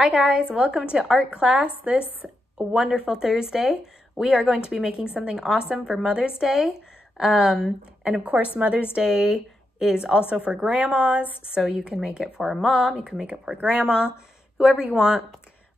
Hi guys, welcome to art class this wonderful Thursday. We are going to be making something awesome for Mother's Day. Um, and of course, Mother's Day is also for grandmas, so you can make it for a mom, you can make it for grandma, whoever you want.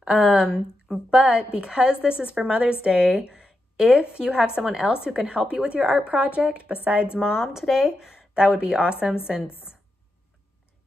Um, but because this is for Mother's Day, if you have someone else who can help you with your art project besides mom today, that would be awesome since,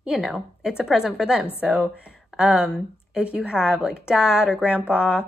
you know, it's a present for them. So um, if you have like dad or grandpa,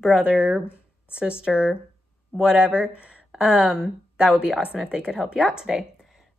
brother, sister, whatever, um, that would be awesome if they could help you out today.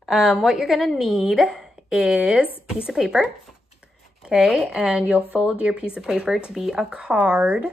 Um, what you're gonna need is piece of paper, okay? And you'll fold your piece of paper to be a card.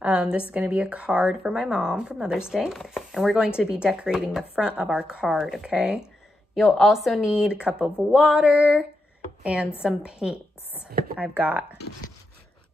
Um, this is gonna be a card for my mom for Mother's Day. And we're going to be decorating the front of our card, okay? You'll also need a cup of water and some paints. I've got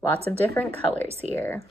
lots of different colors here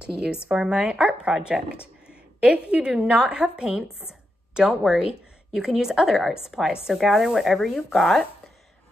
to use for my art project. If you do not have paints, don't worry. You can use other art supplies. So gather whatever you've got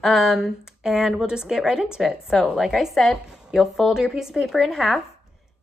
um, and we'll just get right into it. So like I said, you'll fold your piece of paper in half.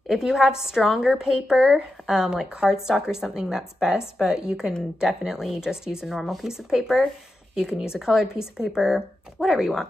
If you have stronger paper, um, like cardstock or something, that's best, but you can definitely just use a normal piece of paper. You can use a colored piece of paper, whatever you want.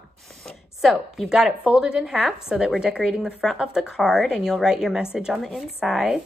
So you've got it folded in half so that we're decorating the front of the card and you'll write your message on the inside.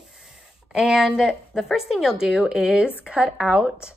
And the first thing you'll do is cut out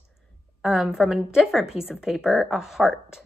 um, from a different piece of paper, a heart.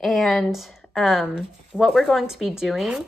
And um, what we're going to be doing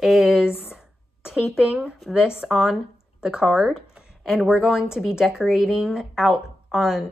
is taping this on the card and we're going to be decorating out on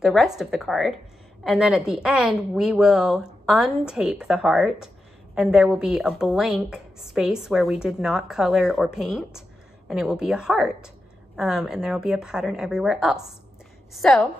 the rest of the card. And then at the end, we will untape the heart and there will be a blank space where we did not color or paint and it will be a heart um, and there will be a pattern everywhere else. So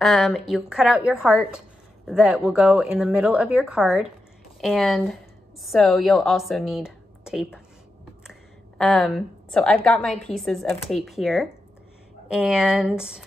um, you cut out your heart that will go in the middle of your card and so you'll also need tape. Um, so I've got my pieces of tape here and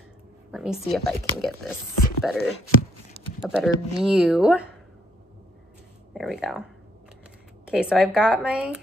let me see if I can get this better, a better view. There we go. Okay, so I've got my,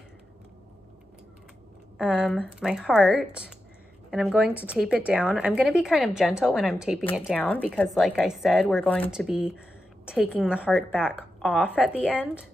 um, my heart and I'm going to tape it down. I'm gonna be kind of gentle when I'm taping it down because like I said, we're going to be taking the heart back off at the end.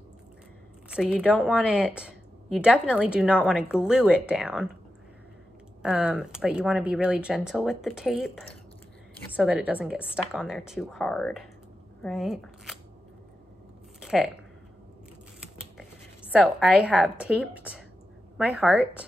So you don't want it, you definitely do not wanna glue it down, um, but you wanna be really gentle with the tape so that it doesn't get stuck on there too hard, right? Okay. So I have taped my heart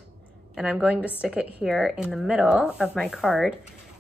and I'm going to stick it here in the middle of my card.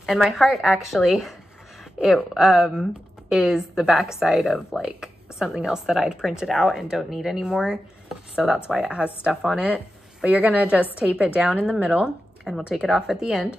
And my heart actually, it um, is the back side of like something else that I'd printed out and don't need anymore. So that's why it has stuff on it. But you're gonna just tape it down in the middle and we'll take it off at the end.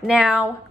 Now,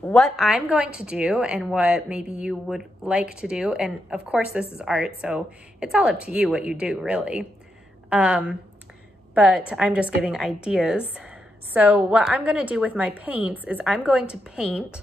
what I'm going to do and what maybe you would like to do, and of course this is art, so it's all up to you what you do really. Um, but I'm just giving ideas. So what I'm gonna do with my paints is I'm going to paint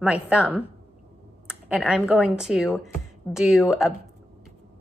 my thumb and I'm going to do a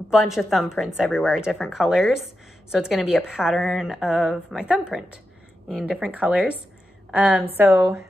bunch of thumbprints everywhere, different colors. So it's gonna be a pattern of my thumbprint in different colors. Um, so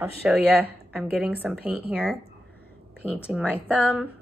I'll show you, I'm getting some paint here, painting my thumb,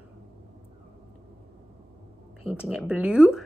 painting it blue.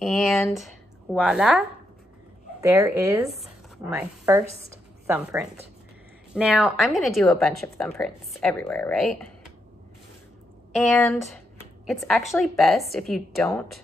And voila, there is my first thumbprint. Now I'm gonna do a bunch of thumbprints everywhere, right? And it's actually best if you don't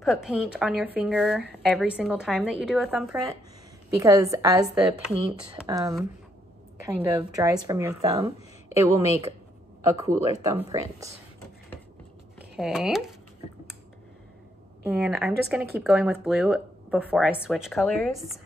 put paint on your finger every single time that you do a thumbprint because as the paint um, kind of dries from your thumb, it will make a cooler thumbprint. Okay. And I'm just gonna keep going with blue before I switch colors.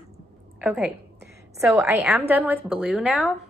Okay, so I am done with blue now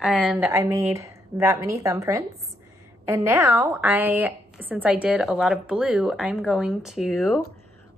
and I made that many thumbprints. And now I, since I did a lot of blue, I'm going to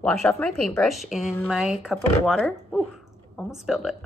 wash off my paintbrush in my cup of water. Ooh, almost spilled it.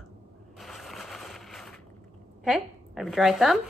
Okay, I have a dry thumb.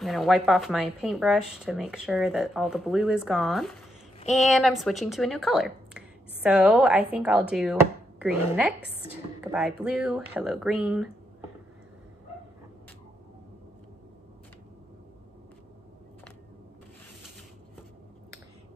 I'm gonna wipe off my paintbrush to make sure that all the blue is gone and I'm switching to a new color. So I think I'll do green next. Goodbye blue, hello green.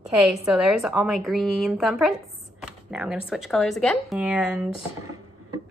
Okay, so there's all my green thumbprints. Now I'm gonna switch colors again and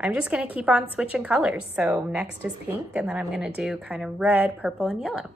I'm just gonna keep on switching colors. So next is pink and then I'm gonna do kind of red, purple, and yellow.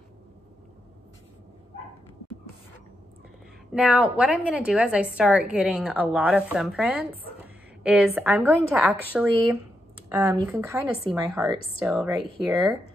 Now, what I'm gonna do as I start getting a lot of thumbprints is I'm going to actually, um, you can kind of see my heart still right here.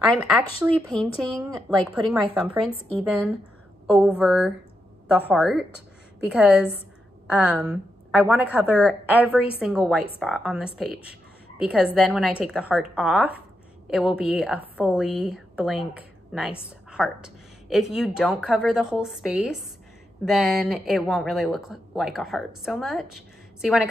I'm actually painting, like putting my thumbprints even over the heart because um, I want to cover every single white spot on this page because then when I take the heart off, it will be a fully blank, nice heart. If you don't cover the whole space, then it won't really look like a heart so much. So you want to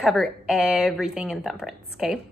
cover everything in thumbprints, okay?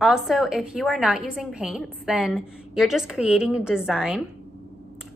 Also, if you are not using paints, then you're just creating a design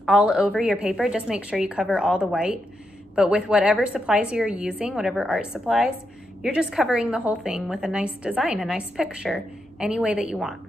all over your paper. Just make sure you cover all the white. But with whatever supplies you're using, whatever art supplies, you're just covering the whole thing with a nice design, a nice picture, any way that you want.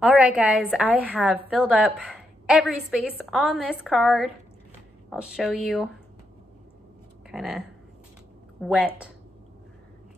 All right, guys, I have filled up every space on this card. I'll show you kind of wet.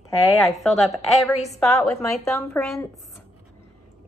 Okay, I filled up every spot with my thumbprints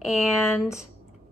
and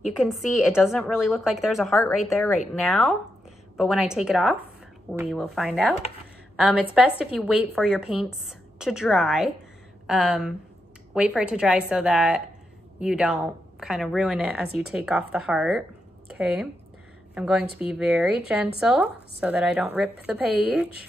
you can see it doesn't really look like there's a heart right there right now, but when I take it off, we will find out. Um, it's best if you wait for your paints to dry. Um, wait for it to dry so that you don't kind of ruin it as you take off the heart. Okay, I'm going to be very gentle so that I don't rip the page.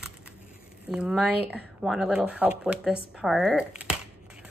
You might want a little help with this part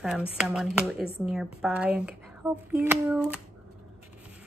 from someone who is nearby and can help you.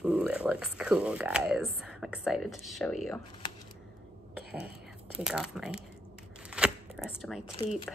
Ooh, it looks cool, guys. I'm excited to show you. Okay, take off my the rest of my tape.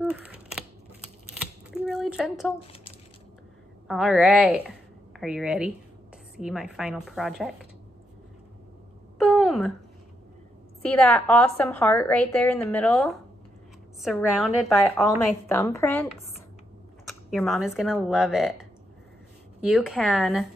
Oof. Be really gentle. All right, are you ready to see my final project? Boom! See that awesome heart right there in the middle? Surrounded by all my thumbprints. Your mom is gonna love it. You can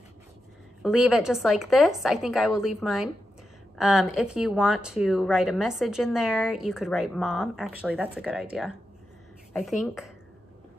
leave it just like this. I think I will leave mine. Um, if you want to write a message in there, you could write mom. Actually, that's a good idea. I think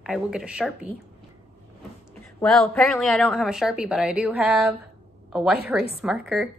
I will get a Sharpie. Well, apparently I don't have a Sharpie, but I do have a white erase marker.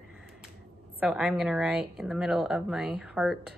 So I'm gonna write in the middle of my heart,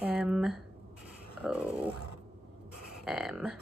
M O M.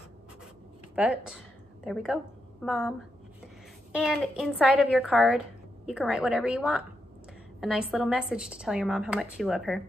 But there we go, mom. And inside of your card, you can write whatever you want. A nice little message to tell your mom how much you love her.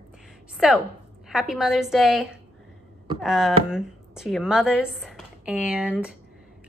So, happy Mother's Day um, to your mothers. And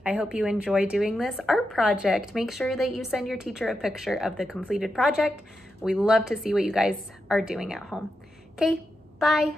I hope you enjoy doing this art project. Make sure that you send your teacher a picture of the completed project. We love to see what you guys are doing at home. Okay, bye.